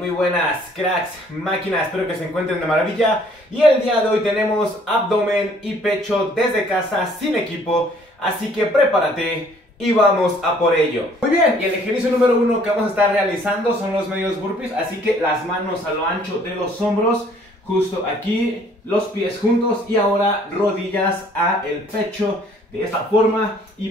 Muy buenas, cracks, máquinas, espero que se encuentren de maravilla. Y el día de hoy tenemos abdomen y pecho desde casa, sin equipo. Así que prepárate y vamos a por ello. Muy bien, y el ejercicio número uno que vamos a estar realizando son los medios burpees. Así que las manos a lo ancho de los hombros, justo aquí, los pies juntos y ahora rodillas a el pecho de esta forma. Y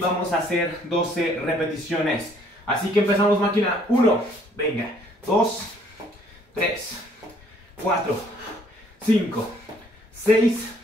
vamos a hacer 12 repeticiones. Así que empezamos máquina 1, venga, 2, 3, 4, 5, 6,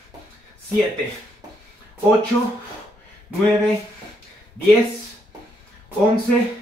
7, 8, 9, 10, 11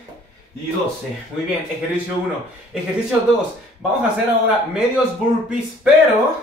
y 12. Muy bien, ejercicio 1. Ejercicio 2. Vamos a hacer ahora medios burpees, pero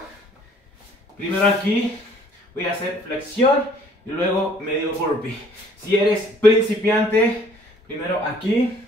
primero aquí voy a hacer flexión y luego medio burpee. Si eres principiante, primero aquí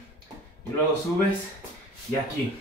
y luego subes y aquí.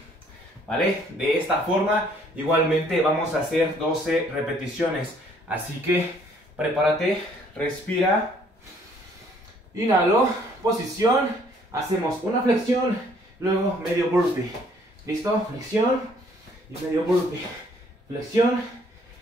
¿Vale? De esta forma, igualmente vamos a hacer 12 repeticiones. Así que prepárate, respira. Inhalo, posición, hacemos una flexión, luego medio burpee. ¿Listo? Flexión y medio burpee. Flexión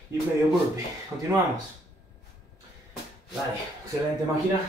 y medio burpee. Continuamos. Vale, excelente máquina.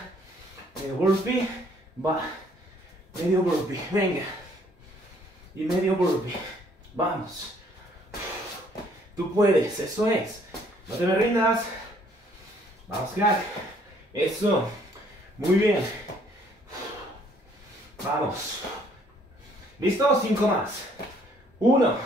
Medio burpee, va. Medio burpee, venga. Y medio burpee. Vamos. Tú puedes, eso es. No te me rindas. Vamos, crack. Eso. Muy bien. Vamos. ¿Listo? Cinco más. Uno.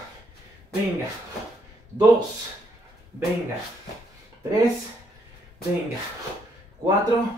Venga. Dos. Venga. Tres. Venga. Cuatro.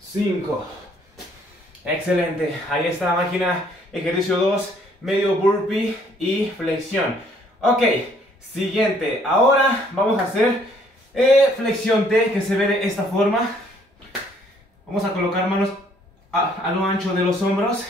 Cinco. Excelente. Ahí está la máquina. Ejercicio 2. Medio burpee y flexión. Ok. Siguiente. Ahora vamos a hacer eh, flexión T que se ve de esta forma. Vamos a colocar manos a, lo ancho de los hombros.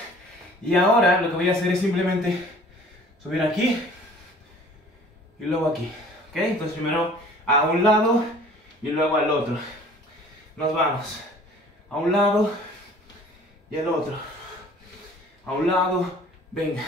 Y ahora lo que voy a hacer es simplemente subir aquí y luego aquí. ¿Ok? Entonces primero a un lado y luego al otro. Nos vamos. A un lado y al otro. A un lado, venga.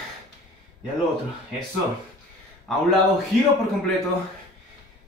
Y al otro. Eso. A un lado, giro por completo.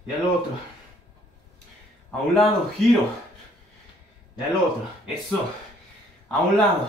Y al otro. A un lado, giro. Y al otro, eso, a un lado,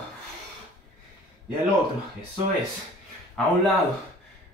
y al otro, eso es, a un lado,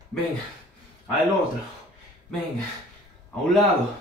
venga, al otro, venga, a un lado,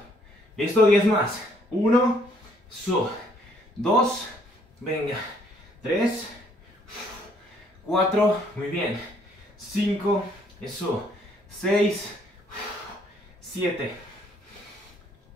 esto 10 más, 1, so, 2, venga, 3, 4, muy bien, 5, eso, 6, 7,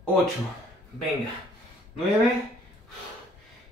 8, venga, 9,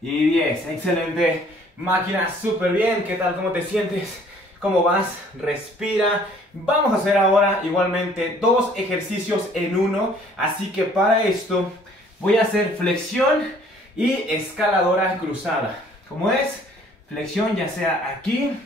y 10. Excelente. Máquina, súper bien. ¿Qué tal? ¿Cómo te sientes? ¿Cómo vas? Respira. Vamos a hacer ahora igualmente dos ejercicios en uno. Así que para esto voy a hacer flexión y escaladora cruzada. ¿Cómo es? Flexión ya sea aquí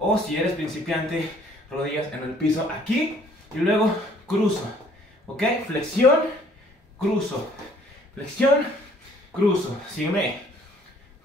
o si eres principiante, rodillas en el piso aquí. Y luego cruzo. ¿Ok? Flexión, cruzo. Flexión, cruzo. Sígueme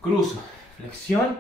cruzo, flexión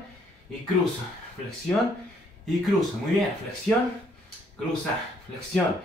y cruzo, flexión y cruzo. Muy bien, flexión, cruza, flexión.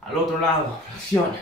Al otro lado, flexión.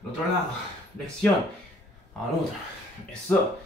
Al otro lado, flexión. Al otro. Eso.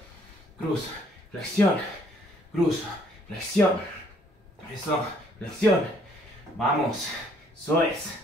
Cruzo, flexión, cruzo, flexión. Eso, flexión. Vamos. Eso es.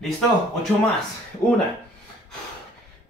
¿Listo? Ocho más. Una.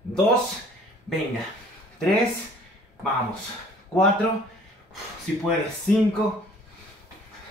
Dos. Venga. Tres. Vamos. Cuatro. Si puedes. Cinco.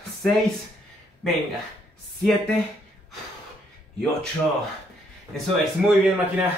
Seis. Venga. Siete. Y ocho. Eso es. Muy bien, máquina.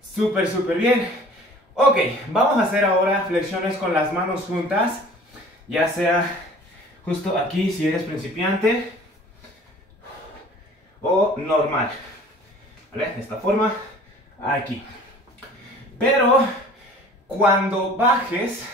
Súper, súper bien. Ok. Vamos a hacer ahora flexiones con las manos juntas. Ya sea justo aquí si eres principiante. O normal. ¿Vale? De esta forma. Aquí. Pero cuando bajes,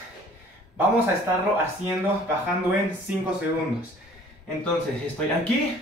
vamos a estarlo haciendo, bajando en 5 segundos. Entonces, estoy aquí,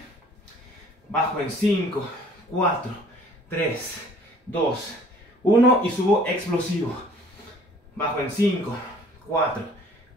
bajo en 5, 4, 3, 2, 1 y subo explosivo. Bajo en 5, 4,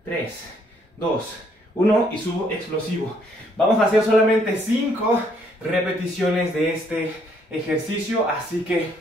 3, 2, uno y subo explosivo. Vamos a hacer solamente 5 repeticiones de este ejercicio, así que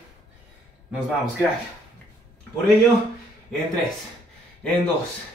nos vamos, crack. Por ello, en 3, en 2,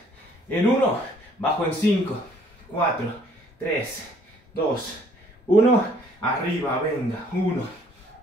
en 1, bajo en 5, 4, 3, 2, 1, arriba, venga, 1,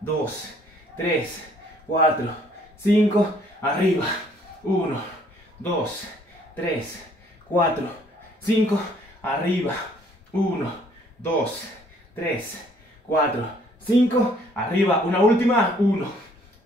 2, 3, 4, 5, arriba, 1, 2, 3, 4, 5, arriba, 1, 2, 3, 4, 5, arriba, una última, 1,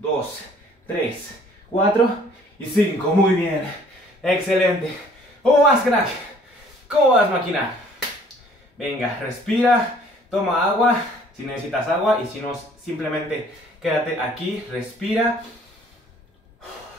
2, 3, 4 y 5, muy bien, excelente, ¿cómo vas crack? ¿Cómo vas máquina? Venga, respira, toma agua, si necesitas agua y si no, simplemente quédate aquí, respira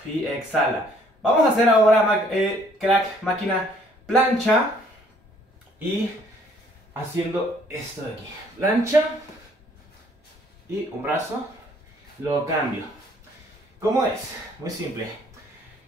y exhala. Vamos a hacer ahora, eh, crack, máquina, plancha y haciendo esto de aquí. Plancha y un brazo, lo cambio. ¿Cómo es? Muy simple.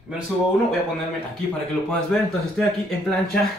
Me subo uno, voy a ponerme aquí para que lo puedas ver. Entonces estoy aquí en plancha,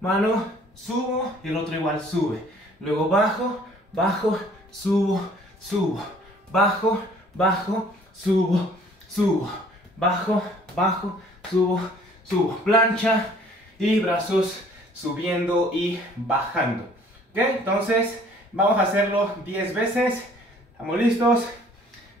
mano, subo y el otro igual sube. Luego bajo, bajo, subo, subo, bajo, bajo, subo, subo, bajo, bajo, subo, subo, plancha y brazos subiendo y bajando. ¿Ok? Entonces, vamos a hacerlo 10 veces. ¿Estamos listos?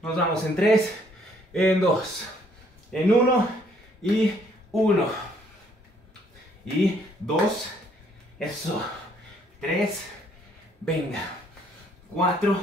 Nos vamos en 3, en 2, en 1 y 1. Y 2, eso. 3, venga. 4,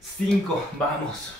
5, vamos.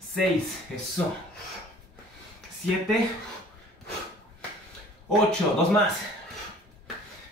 6, eso. 7, 8, dos más.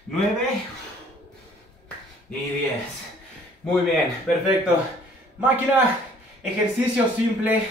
9 y 10. Muy bien, perfecto. Máquina, ejercicio simple.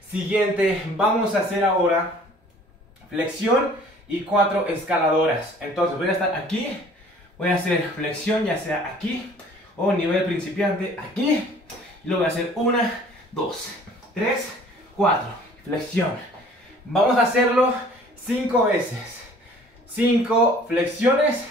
Siguiente, vamos a hacer ahora flexión y cuatro escaladoras. Entonces voy a estar aquí, voy a hacer flexión ya sea aquí o nivel principiante aquí. Y luego voy a hacer una, dos, 3, 4. Flexión. Vamos a hacerlo 5 veces. 5 flexiones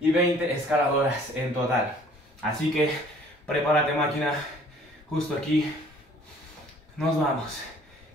y 20 escaladoras en total. Así que prepárate máquina. Justo aquí. Nos vamos.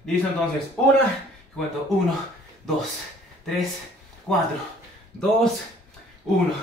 Listo entonces. Una. Cuento 1, 2, 3, 4, 2, 1,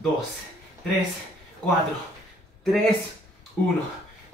2, 3, 4, 3, 1,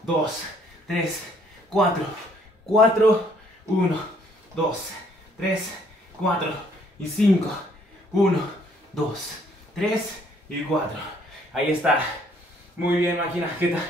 2, 3, 4, 4, 1, 2, 3, 4 y 5. 1, 2, 3 y 4. Ahí está. Muy bien, máquina. ¿Qué tal?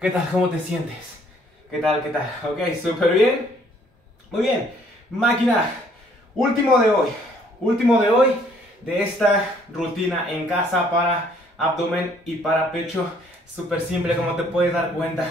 ¿Qué tal? ¿Cómo te sientes? ¿Qué tal? ¿Qué tal? Ok, súper bien. Muy bien. Máquina, último de hoy. Último de hoy de esta rutina en casa para abdomen y para pecho. Súper simple, como te puedes dar cuenta.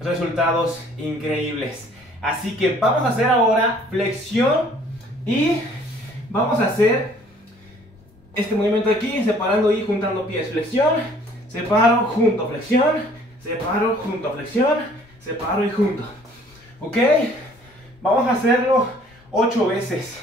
Resultados increíbles. Así que vamos a hacer ahora flexión y vamos a hacer este movimiento aquí, separando y juntando pies. Flexión, separo, junto, flexión, separo, junto, flexión, separo y junto. ¿Ok? Vamos a hacerlo 8 veces.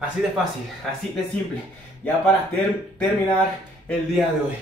Así de fácil, así de simple. Ya para terminar el día de hoy.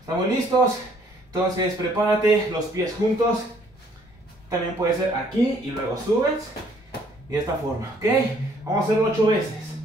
¿Estamos listos? Entonces prepárate, los pies juntos. También puede ser aquí y luego subes. De esta forma, ¿ok? Vamos a hacerlo ocho veces.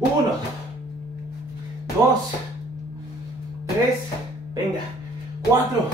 Uno, dos, tres, venga, cuatro,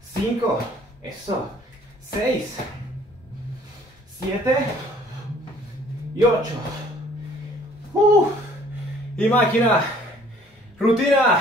cinco, eso, seis, siete y ocho. Uh, y máquina, rutina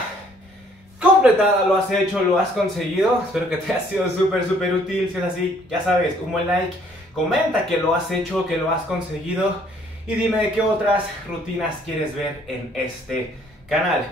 completada, lo has hecho, lo has conseguido. Espero que te haya sido súper, súper útil. Si es así, ya sabes, un buen like. Comenta que lo has hecho, que lo has conseguido. Y dime qué otras rutinas quieres ver en este canal.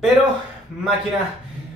Pero, máquina,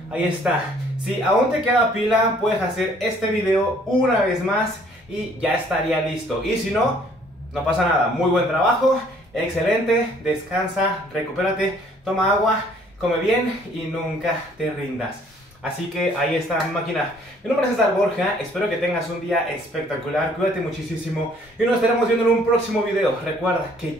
ahí está. Si aún te queda pila, puedes hacer este video una vez más y ya estaría listo. Y si no, no pasa nada. Muy buen trabajo, excelente. Descansa, recupérate, toma agua come bien y nunca te rindas. Así que ahí está máquina. Mi nombre es César Borja, espero que tengas un día espectacular, cuídate muchísimo y nos estaremos viendo en un próximo video. Recuerda que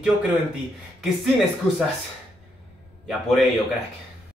yo creo en ti, que sin excusas, ya por ello, crack.